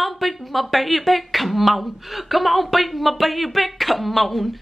on, be my baby, come on. Come on, be my baby, come on.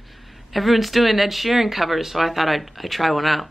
Everyone's doing Ed Sheeran covers, so I thought I'd, I'd try one out.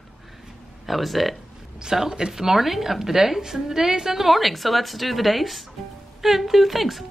That was it. So it's the morning of the days and the days and the morning. So let's do the days and do things.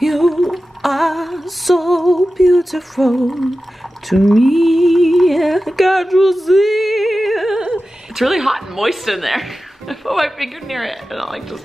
You are so beautiful to me. God you see. It's really hot and moist in there. I put my finger near it and I like just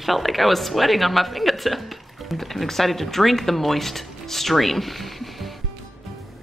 felt like I was sweating on my fingertip. I'm excited to drink the moist stream.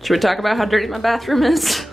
Should we talk about how dirty my bathroom is?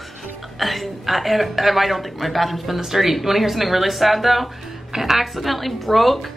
I, I, I don't think my bathroom's been this dirty. You wanna hear something really sad though? I accidentally broke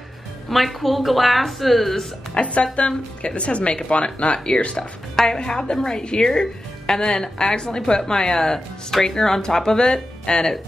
my cool glasses. I set them, okay, this has makeup on it, not ear stuff. I had them right here, and then I accidentally put my uh, straightener on top of it, and it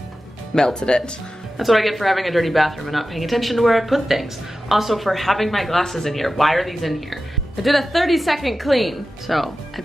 melted it. That's what I get for having a dirty bathroom and not paying attention to where I put things. Also for having my glasses in here. Why are these in here? I did a 30 second clean. So I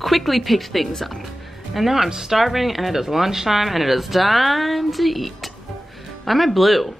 quickly picked things up. And now I'm starving and it is lunchtime and it is time to eat. Why am I blue?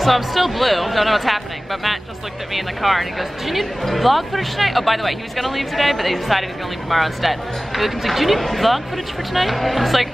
So I'm still blue, don't know what's happening, but Matt just looked at me in the car and he goes, do you need vlog footage tonight? Oh, by the way, he was gonna leave today, but they decided he's gonna leave tomorrow instead. He looked at me like, do you need vlog footage for tonight? I was like,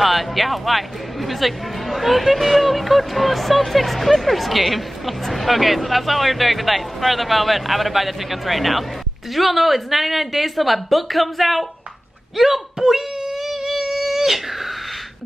uh, yeah, why? He was like, oh, maybe uh, we go to a Celtics Clippers game. okay, so that's what we're doing tonight. For the moment, I'm gonna buy the tickets right now. Did you all know it's 99 days till my book comes out? Yeah, boy!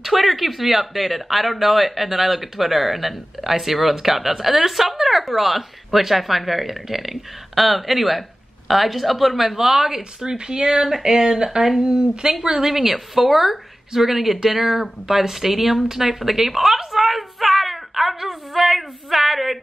Twitter keeps me updated. I don't know it, and then I look at Twitter, and then I see everyone's countdowns, and there's some that are wrong, which I find very entertaining. Um, anyway, I just uploaded my vlog. It's 3 p.m., and I think we're leaving at 4, because we're gonna get dinner by the stadium tonight for the game. Oh, I'm so excited! I'm just so excited!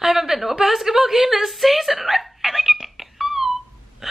I haven't been to a basketball game this season, and I finally get to go!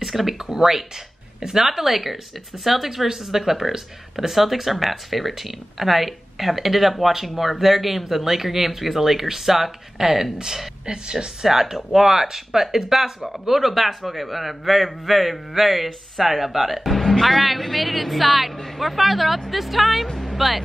It's gonna be great. It's not the Lakers, it's the Celtics versus the Clippers, but the Celtics are Matt's favorite team. And I have ended up watching more of their games than Laker games because the Lakers suck, and it's just sad to watch. But it's basketball. I'm going to a basketball game, and I'm very, very, very excited about it. All right, we made it inside. We're farther up this time, but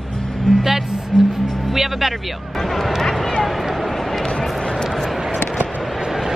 that's, we have a better view.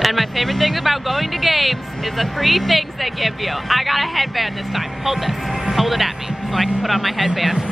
And my favorite thing about going to games is the three things they give you. I got a headband this time. Hold this. Hold it at me so I can put on my headband.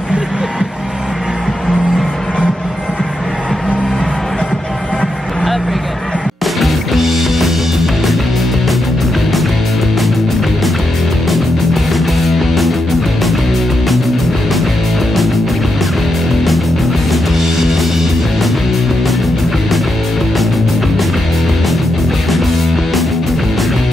That's pretty good.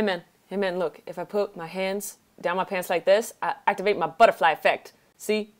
Hey man, hey man, look, if I put my hands down my pants like this, I activate my butterfly effect. See?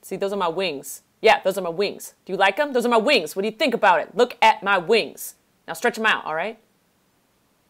See, those are my wings. Yeah, those are my wings. Do you like them? Those are my wings. What do you think about it? Look at my wings. Now stretch them out, all right?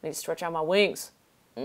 Let me stretch out my wings. Mm.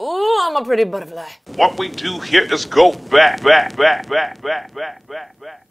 Ooh, I'm a pretty butterfly. What we do here is go back, back, back, back, back, back, back, back.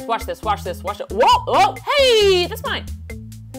Watch this. Watch this, watch it. Whoa! Oh! Hey! That's mine.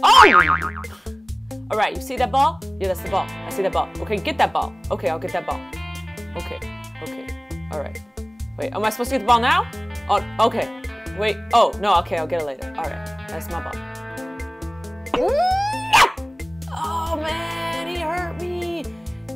Oh! All right, you see that ball? Yeah, that's the ball. I see that ball. Okay, get that ball. Okay, I'll get that ball. Okay, okay. All right. Wait, am I supposed to get the ball now? Oh, okay. Wait. Oh, no, okay, I'll get it later. All right, that's my ball. Oh, man, he hurt me.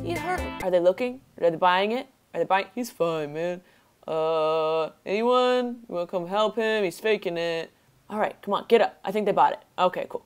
He hurt me. Are they looking? Are they buying it? Are they buying? He's fine, man. Uh, anyone? You wanna come help him? He's faking it. All right, come on, get up. I think they bought it. Okay, cool.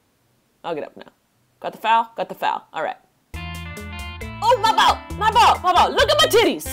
I'll get up now. Got the foul? Got the foul. All right. Oh, my ball! My ball! My ball! Look at my titties!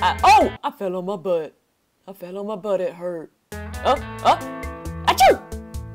Uh, oh! I fell on my butt. I fell on my butt. It hurt. Oh, oh! Achoo!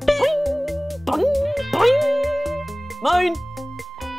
Boing! Boing! Boing! Mine!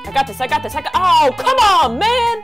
I got this. I got this. I got. Oh, come on, man!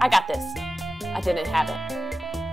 I got this. I didn't have it.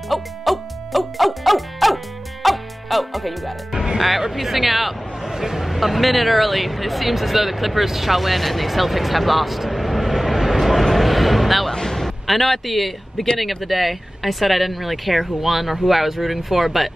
Oh, oh, oh, oh, oh, oh, oh, oh. Okay, you got it. All right, we're piecing out a minute early. It seems as though the Clippers shall win and the Celtics have lost. Oh well. I know at the beginning of the day, I said I didn't really care who won or who I was rooting for, but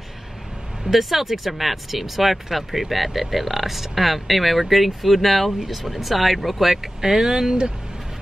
the Celtics are Matt's team, so I felt pretty bad that they lost. Um, anyway, we're getting food now. He just went inside real quick, and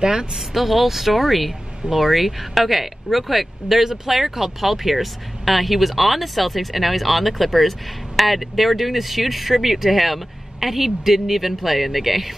that's the whole story. Lori. Okay, real quick. There's a player called Paul Pierce. Uh, he was on the Celtics and now he's on the Clippers. And they were doing this huge tribute to him and he didn't even play in the game.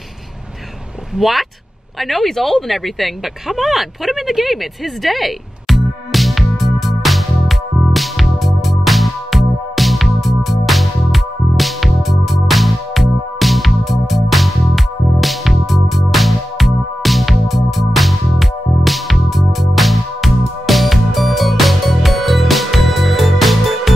what? I know he's old and everything, but come on, put him in the game. It's his day.